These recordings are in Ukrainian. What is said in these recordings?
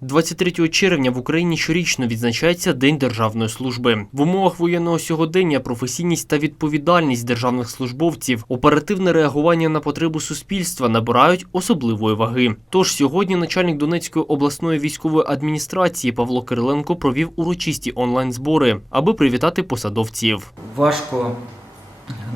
23 червня в Україні щорічно відзначається День державної служби. В умовах воєнного сьогодення професійність та відповідальність державних службовців, оперативне реагування на потребу суспільства набирають особливої ваги. Тож сьогодні начальник Донецької обласної військової адміністрації Павло Кириленко провів урочисті онлайн-збори, аби привітати посадовців. Важко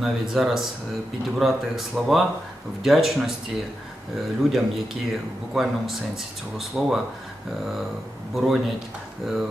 навіть зараз е, підібрати слова вдячності людям, які в буквальному сенсі цього слова е, боронять е,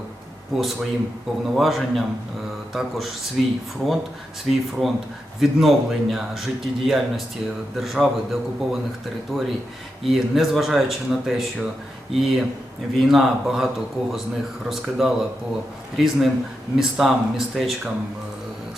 по своїм повноваженням е, також свій фронт, свій фронт відновлення життєдіяльності держави, деокупованих територій. І незважаючи на те, що і війна багато кого з них розкидала по різним містам, містечкам, е,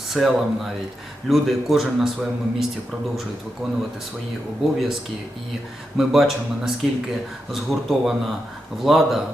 селам навіть. Люди кожен на своєму місці продовжують виконувати свої обов'язки, і ми бачимо наскільки згуртована влада,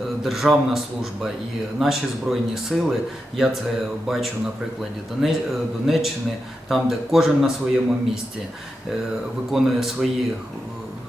е, державна служба і наші збройні сили. Я це бачу на прикладі е, Донеччини, там, де кожен на своєму місці е, виконує свої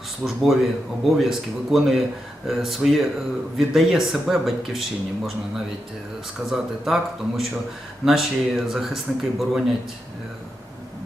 службові обов'язки, виконує е, свої, е, віддає себе батьківщині, можна навіть е, сказати так, тому що наші захисники боронять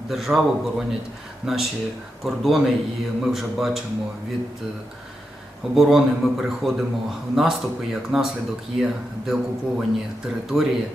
державу, боронять наші кордони, і ми вже бачимо від оборони ми переходимо в наступи, як наслідок є деокуповані території.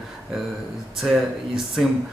Це із цим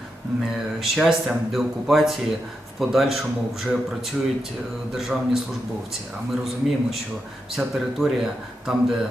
щастям деокупації подальшому вже працюють е, державні службовці. А ми розуміємо, що вся територія, там, де е,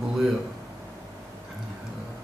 були е,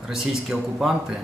російські окупанти,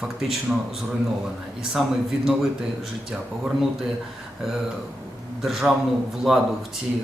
фактично зруйнована. І саме відновити життя, повернути державну владу в ці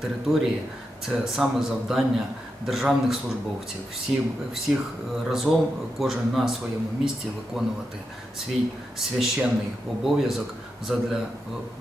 території це саме завдання державних службовців. Всі, всіх е, разом, кожен на своєму місці виконувати свій священний обов'язок задля е,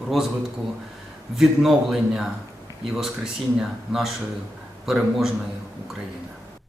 розвитку відновлення і воскресіння нашої переможної України.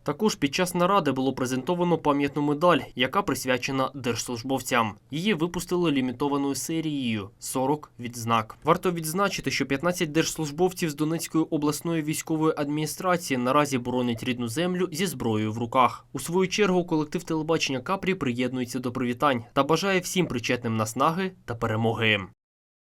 Також під час наради було презентовано пам'ятну медаль, яка присвячена держслужбовцям. Її випустили лімітованою серією 40 відзнак. Варто відзначити, що 15 держслужбовців з Донецької обласної військової адміністрації наразі боронять рідну землю зі зброєю в руках. У свою чергу колектив телебачення Капрі приєднується до привітань та бажає всім причетним наснаги та перемоги.